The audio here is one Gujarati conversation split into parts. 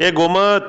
એ ગોમત,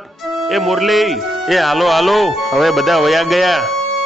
એ મુરલી, એ હાલો હાલો. હવે બધા વયા ગયા.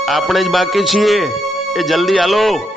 આપણે જ બાકી છીએ. એ જલ્દી હાલો.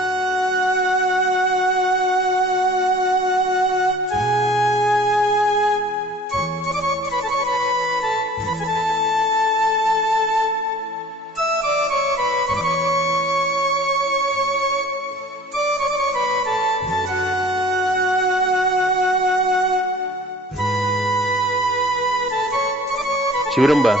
શિવરંબા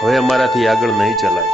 હવે અમારાથી આગળ નહીં ચલાય.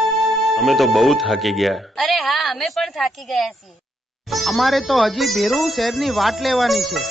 અમે તો બહુ થાકી ગયા. અરે હા અમે પણ થાકી ગયા છીએ. અમારે તો હજી ભેરુ શહેરની વાટ લેવાની છે.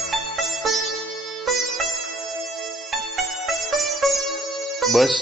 બસ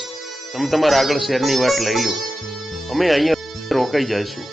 તમે તમારા આગળ શહેરની વાટ લઈ લો. અમે અહીંયા રોકાઈ જઈશું.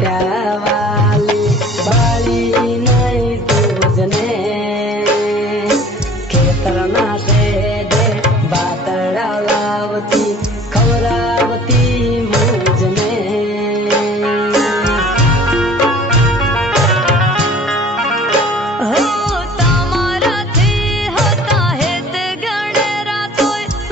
Yeah.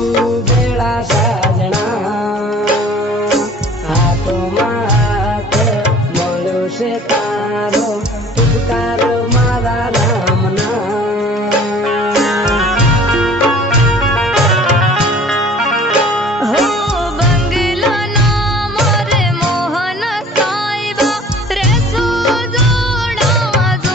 Oh, baby.